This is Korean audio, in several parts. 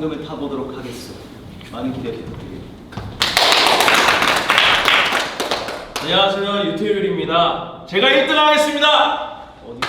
상금을 타보도록 하겠소. 많은 기대 부탁드립니다. 안녕하세요 유태율입니다. 제가 1등 하겠습니다. 어디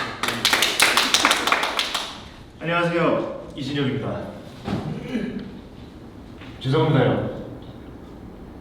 안녕하세요 이진혁입니다. 죄송합니다요.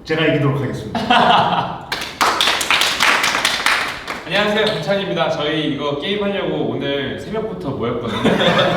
제가 이기도록 하겠습니다. 안녕하세요 강찬입니다. 저희 이거 게임 하려고 오늘 새벽부터 모였거든요.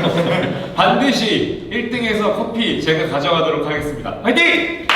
반드시 1등해서 커피 제가 가져가도록 하겠습니다. 화이팅!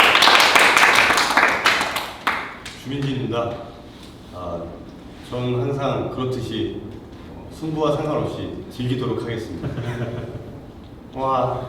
주민진입니다. 아, 저는 항상 그렇듯이 승부와 상관없이 즐기도록 하겠습니다. 와,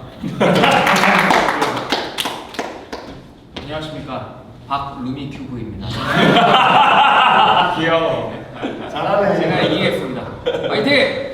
안녕하십니까 박루미 큐브입니다. 귀여워. 잘하네. 제가 이기겠습니다. 화이팅! 네,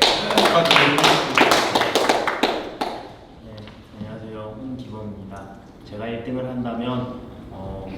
안녕하세요 홍기범입니다. 제가 1등을 한다면 어,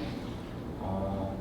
어,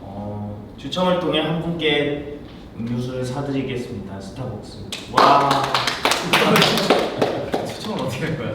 어, 추첨을 통해 한 분께 음료수를 사드리겠습니다. 스타벅스. 와. 추첨을 어떻게 할 거야?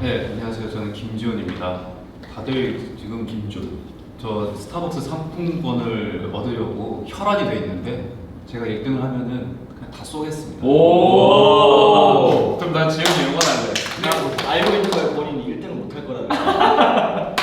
네, 안녕하세요. 저는 김지원입니다. 다들 지금 김지원. 저 스타벅스 상품권을 얻으려고 혈안이 돼 있는데 제가 1등을 하면은 그냥 다 쏘겠습니다. 오. 그럼 난 지금 응원할래. 그냥 알고 있는 거예요. 본인이 1등을 못할 거라는.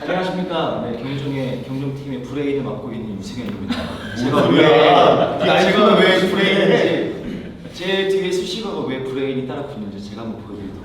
안녕하십니까. 네, 경종의 경종팀의 브레인을 맡고 있는 유승현입니다. 제가 왜 제가 왜왜 브레인인지 제 뒤에 수식어가 왜 브레인이 따라 붙는지 제가 한번 보여드리도록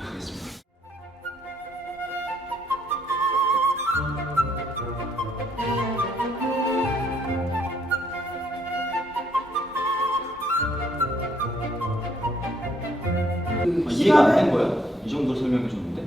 설명해 줬는데?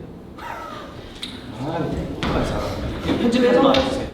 아, 잘하네. 편집해서 말해주세요.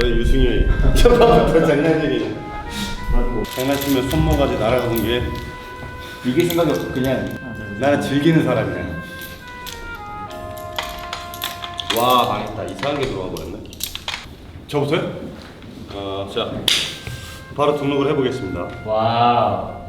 너 유승일 첫번부터 장난질이네. 장난치면 손모가지 날아가는 게 이게 생각이 없어 그냥 나는 즐기는 사람이야. 와 망했다 이상한 게 들어와 버렸네. 저부터요? 어, 자 바로 등록을 해보겠습니다. 와.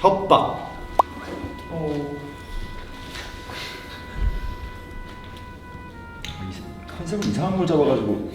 협박. 컨셉은 이상한 걸 잡아가지고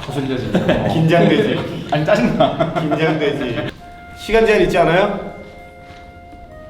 거슬려 진짜. 긴장되지. 아니 짜증나. 긴장되지. 시간 제한 있지 않아요?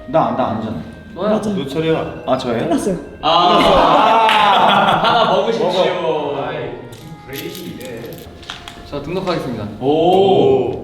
나나 아니잖아. 너야. 노철이야. 아 저예요? 아. 하나 먹으십시오. 저 등록하겠습니다. 오.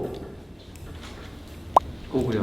오구려.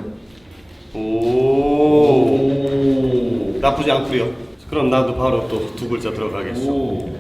오. 나쁘지 않고요. 그럼 나도 바로 또 두 글자 들어가겠어. 오.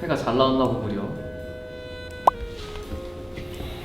패가 잘 나왔나 보구려.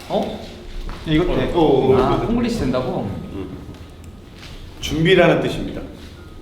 어? 이거 돼. 오, 오, 아 오. 콩글리시 된다고? 음. 준비라는 뜻입니다.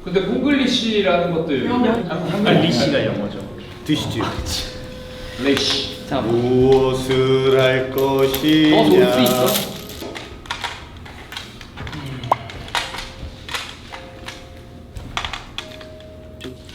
근데 콩글리시라는 것도 리시가 영어죠. 드시지. 레시. 자, 무엇을 할 것이냐. 어, 좋을 수 있어.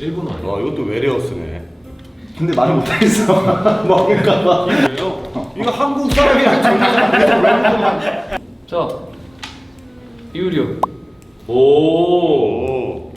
일본어 아니야? 와 이것도 외래어 쓰네. 근데 말을 못하겠어. 먹을까봐. 이거 한국 사람이랑 전혀 자, 이유류. 오. 오.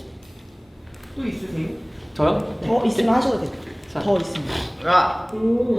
또 있으세요? 저요? 더 있으면 하셔도 돼요. 자. 더 있으면.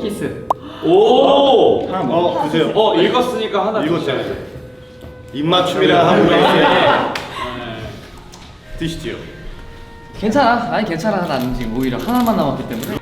키스. 오. 하나 먹어. 어 보세요. 어 읽었으니까 하나 읽었잖아요. 입맞춤이라 하고 있어요. 드시지요. 괜찮아. 아니 괜찮아. 나는 지금 오히려 하나만 남았기 때문에.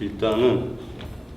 일단은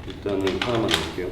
일단은 하나만 넣을게요.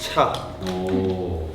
차. 오.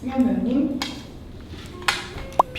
승현배우님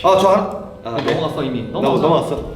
아 저 하나. 아, 네. 넘어갔어 이미. 넘어 넘어갔어. 넘어갔어.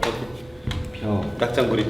벼. 낙장부리.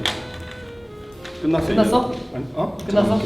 끝났어. 끝났어? 아니, 어? 끝났어?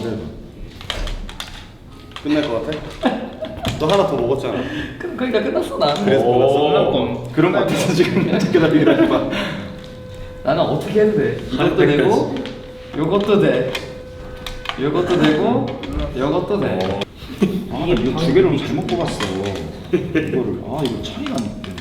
끝날 것 같아? 너 하나 더 먹었잖아. 그, 그러니까 끝났어 난. 그래서 끝났어. 오. 그런 거 같아서 지금 기다리라니까. 나는 어떻게 해도 돼. 이것도 되고, 요것도 돼. 요것도 되고, 요것도 돼. 아 이거 두 개를 잘못 뽑았어. 이거를 아 이거 차이가 안 때문에.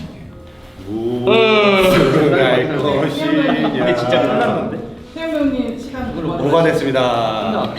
이게 진짜 끝난 건데? 수영 배우님 시간 좀 뭐가 됐습니다.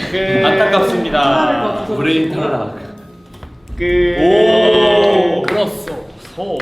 안타깝습니다. 브레인 탈락. 오. 그렇소. 소.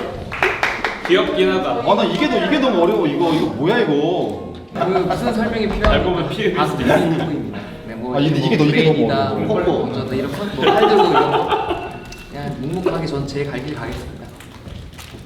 귀엽긴 하다. 아 나 이게 더 이게 너무 어려워. 이거 이거 뭐야 이거. 그 무슨 설명이 필요한? 알고 보면 피해 아, 묵묵입니다. 네, 뭐 아, 근데 이게 더- 이게 너무 어려워. 뭐. 먼저 이런 뭐팔 들고 이런 거. 그냥 묵묵하게 전 제 갈 길 가겠습니다.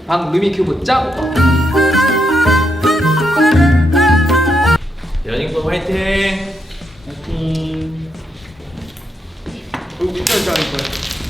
방 루미 큐브 짱. 연인권 화이팅. 화이팅. 이거 진짜 잘할 거야.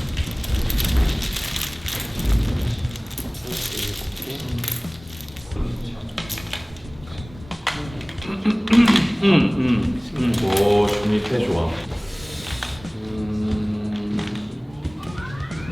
오, 준이 패 좋아.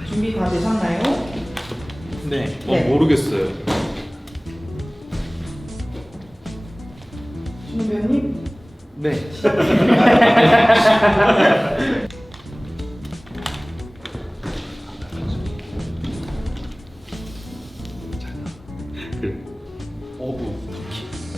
준비 다 되셨나요? 네. 어, 모르겠어요. 준호 배우님 네.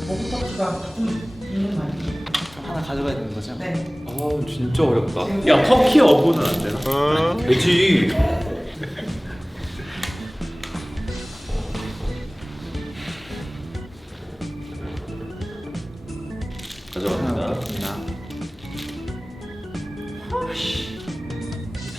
어부터가 좀 있는 거 아니에요? 하나 가져가야 되는 거죠? 네. 아 진짜 어렵다. 야, 터키 어부는 안 되나? 되지. 가져갑니다.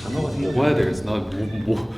단어가 먹어야 되겠어. 나뭐 뭐.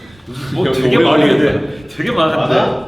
뭐 되게 많이 돼. 되게 많은데.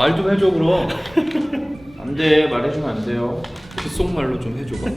말 좀 해줘 그럼. 안 돼. 말해주면 안 돼요. 귓속말로 좀 해줘봐.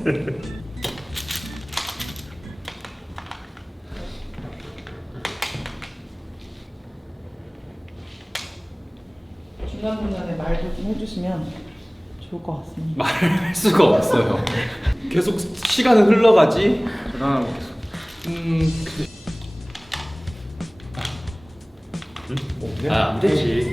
중간중간에 말도 좀 해주시면 좋을 것 같습니다. 말을 할 수가 없어요. 계속 시간은 흘러가지. 그다음 음. 아, 안 되지.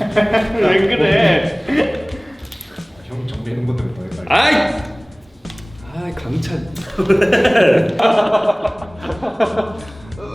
왜 그래? 형 정리하는 뭐해 빨리. 아이. 아이 강찬.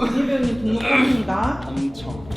준희 배우님 등록합니다. 엄청.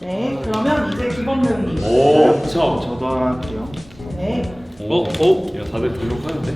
네. 그러면 이제 기범 배우님. 오, 엄청. 저도 하나 할게요. 네. 어, 어? 야, 다들 등록하는데?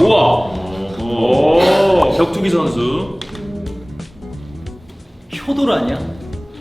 우와. 오. 격투기 선수. 효도로 아니야?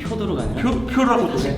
효도로가 아니라? 표 표라고도 해.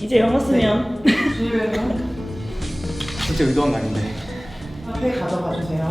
이제 영어 쓰면. 준희 배우님 진짜 의도한 거 아닌데. 앞에 가져가 주세요.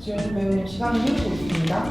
지금 배우님 시간을 흐르고 있습니다.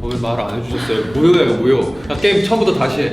어, 왜말 안 해주셨어요? 무효예요 무효. 나 게임 처음부터 다시 해.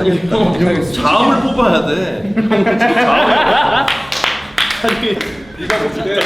꽉 차게 형. 자음을 뽑아야 돼.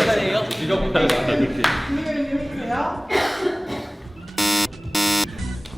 차례예요? 준희 배우님 해주세요.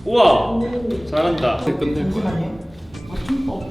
우와. 잘한다. 끝낼 거야. 잠시만요.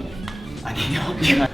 아니에요.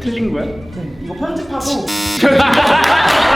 틀린 거야? 네. 이거 편집하고.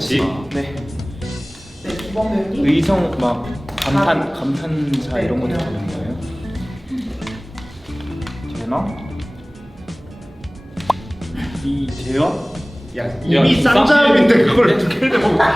집. 네. 네, 기범 배우님. 의성 막 감탄 감탄사 네, 이런 것도. 되는 거예요? 되나? 이 돼요? 야, 이미 싼 자음인데 그걸 두 개를 먹아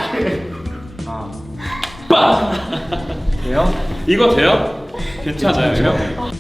돼요? 이거 돼요? 괜찮아요. 형?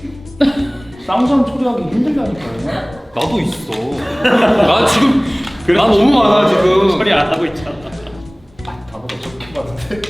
쌍전 초래하기 힘들다니까요. 나도 있어. 나 지금 나 너무 많아 지금. 처리 안 하고 있잖아. 답을 적게 봤는데.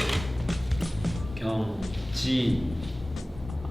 경지.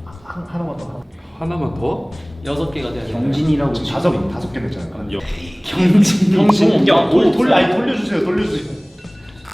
한 하나만 더. 하나만 더? 여섯 개가 돼야 돼. 경진이라고 다섯 다섯 개 됐잖아요. 경진. 경진. 야, 오, 돌려 아니 돌려주세요. 돌려주세요.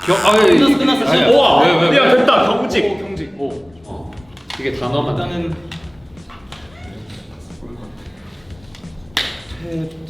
겨, 아니, 끝났어, 끝났어. 아니야. 우와. 왜, 왜, 야, 왜? 됐다. 경직. 오, 경직. 오. 어. 이게 단어만. 일단은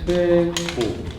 퇴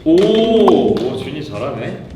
오, 오 준이 잘하네.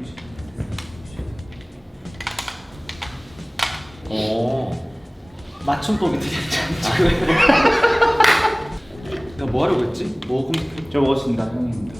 어. 맞춤법이 되게 괜찮지. 내가 뭐 하려고 했지? 뭐 검색해? 저 먹었습니다 형입니다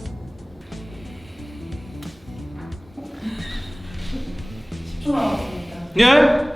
예?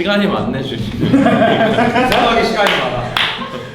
시간이 많네 준이 이상하게 시간이 많아.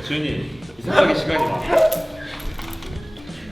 준이 이상하게 시간이 많아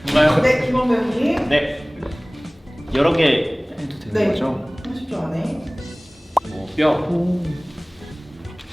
뭔가요? 네, 김원 배우님. 네. 여러 개 해도 되는 네. 거죠? 30초 안에. 어, 뼈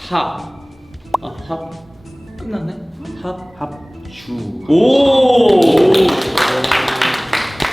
합. 아, 합. 끝났네? 합, 합, 주. 오!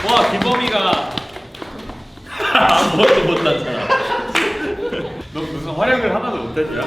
와, 기범이가 아무것도 못났잖아. 활약을 하나도 못했냐?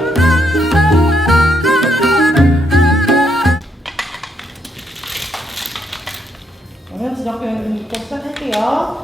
그러면 지적 배우님부터 시작할게요.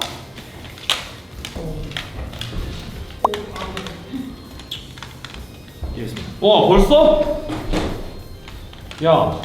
와, 벌써? 야,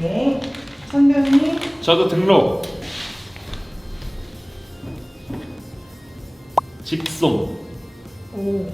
네. 선배님. 저도 등록. 직송. 오.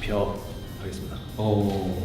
벼. 하겠습니다. 오.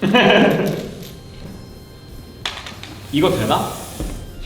이거 되나?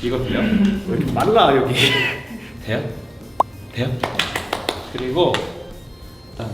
이거 돼요? 왜 이렇게 말라 여기? 돼요? 돼요? 그리고 일단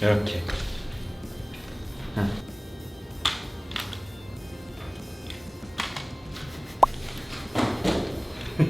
이렇게 응.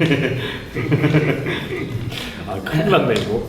아 큰일 났네 이거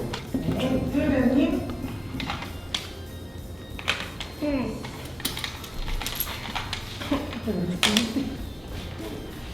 네. 배우님.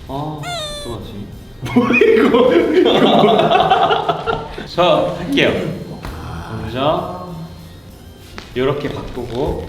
아, 또하지. 뭐 이거? 저 할게요. 먼저 이렇게 바꾸고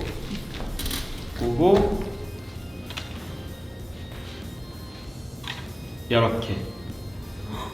보고 이렇게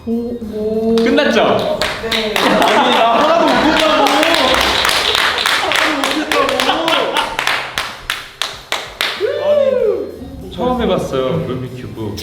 오. 끝났죠? 네. 아니 나 하나도 못했다고. 아니 처음 해봤어요 루미큐브.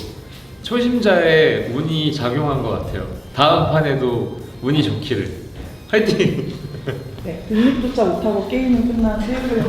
초심자의 운이 작용한 것 같아요. 다음 판에도 운이 좋기를. 화이팅. 네. 등립조차 못하고 게임은 끝난 배우님.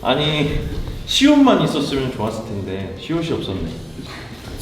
아니 시옷만 있었으면 좋았을 텐데 시옷이 없었네.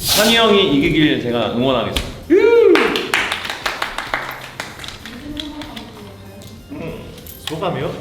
찬이 형이 이기길 제가 응원하겠습니다. 음, 소감이요?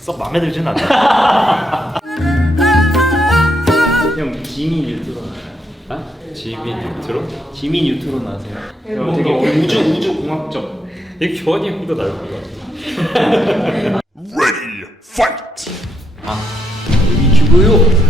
썩 마음에 들진 않아. 형 지미 뉴트론? 아? 지민 뉴트로? 지미 뉴트론 아세요? 되게 우주 우주 공학적. 이 교환이 형도 나올 것 같아. 아 여기 주고요.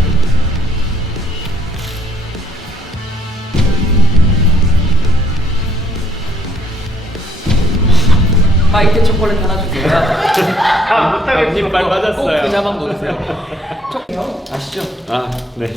아 못하겠지. 말 맞았어요. 꼭그 자막 넣으세요. 아시죠? 아 네.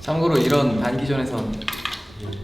참고로 이런 단기전에선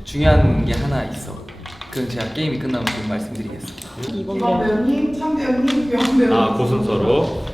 중요한 게 하나 있어. 그건 제가 게임이 끝나면 좀 말씀드리겠습니다. 김원 배우님, 참 배우님, 교원 배우님. 아 고순서로.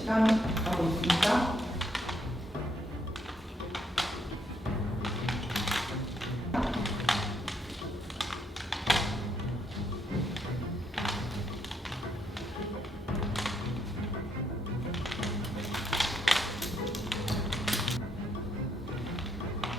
시간 가고 있습니다.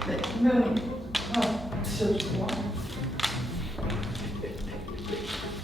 네, 김 배우님 하나 드셔주세요.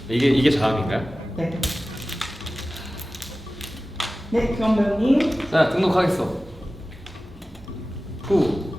이게 이게 자음인가요? 네. 네, 교원 배우님. 자 등록하겠어. 푸.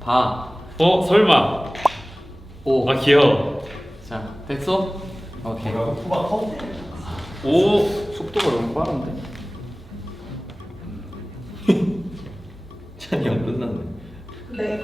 바. 어 설마. 오. 아 귀여워. 자 됐어? 오케이. 오. 속도가 너무 빠른데? 네.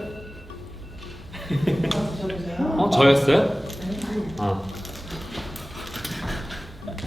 드셔주세요. 어 저였어요? 아.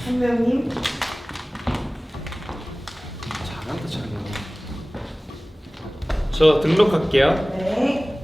한 배우님. 잘한다 형. 저 등록할게요. 네.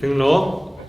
등록.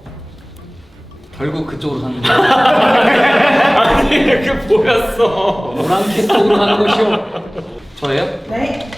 결국 그쪽으로 가는 거야. 아니 그 뭐였어? 노란 캐스톡으로 가는 것이요. 저예요? 네.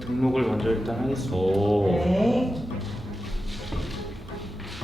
등록을 먼저 일단 하겠습니다. 오, 네.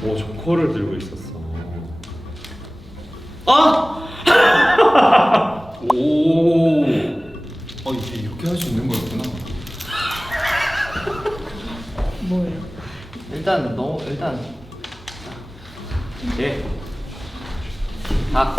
오 조커를 들고 있었어. 오. 어 이게 이렇게 할 수 있는 거였구나. 뭐예요? 일단 너 일단 예. 닭.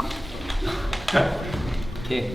개.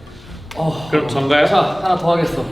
어. 그럼 전가요? 자 하나 더 하겠어.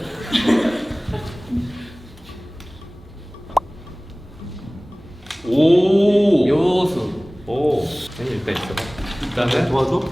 오. 요수. 오. 아니 일단 있어봐. 일단은 도와줘?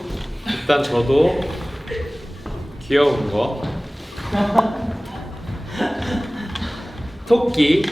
일단 저도 귀여운 거. 토끼.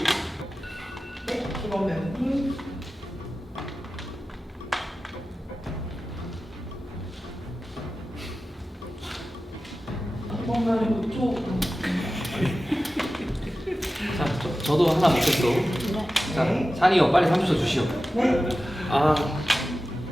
자 네. 형 빨리 30초 주시오. 네. 아.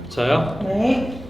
저요? 네.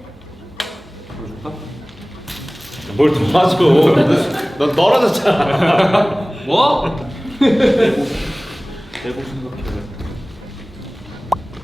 뭘 도와줘? 넌 떨어졌잖아. 뭐? 대고 생각해요.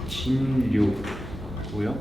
진료고요.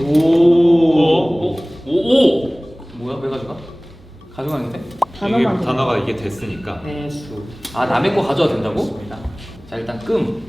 오. 오. 오. 뭐야 왜 가져가? 가져가는 게 돼? 이게 단어만 단어가 이게 됐으니까. 해수. 아 남의 거 가져와도 된다고? 자 일단 끔.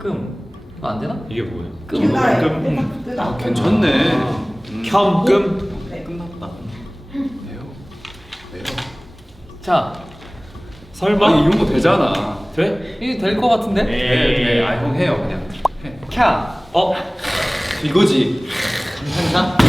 끔. 이거 안 되나? 이게 뭐예요? 끔. 옛날에 땡각 뜨다. 아 괜찮네. 겸금. 네. 끝났다. 자 설마? 아 이런 거 되잖아. 돼? 이게 될 거 같은데? 네, 네. 아 형 해요 그냥. 해. 캬. 어? 이거지.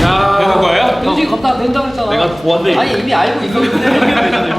야. 되는 거예요? 현진이 걷다 된다고 했잖아. 내가 도왔는데 아니 이미 알고 있었는데.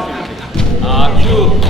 아 큐.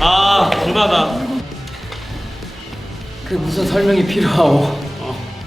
아 분하다. 그 무슨 설명이 필요하오.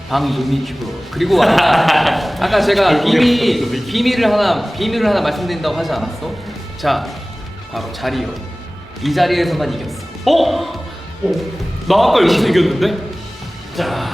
방 루미 큐브. 그리고 아까, 아까 제가 비밀 비밀을 하나 비밀을 하나 말씀드린다고 하지 않았어? 자 바로 자리요. 이 자리에서만 이겼어. 어? 나 아까 여기서 이겼는데?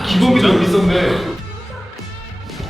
기동이 좀 있었네.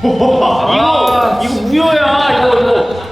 이거 이거 무효야 이거 이거.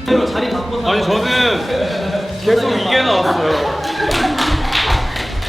그대로 자리 바꿔서 아니 저는 계속 이게 나왔어요.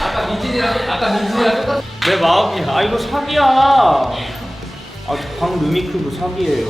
아까 민진이랑 아까 민진이랑 똑같. 내 마음이 아 이거 사기야. 아 광루미큐브 사기예요.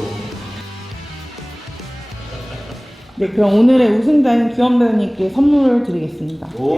네, 그럼 오늘의 우승자인 기원 배우님께 선물을 드리겠습니다. 오.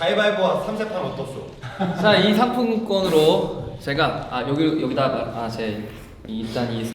가위바위보와 삼세판 어떻소? 자, 이 상품권으로 제가 아 여기 여기다가 아제 일단 이,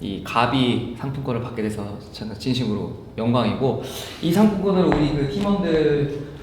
이 가비 상품권을 받게 돼서 제가 진심으로 영광이고 이 상품권을 우리 그 팀원들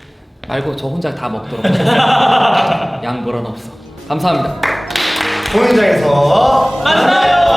말고 저 혼자 다 먹도록. 양보란 없어. 감사합니다. 공연장에서 만나요.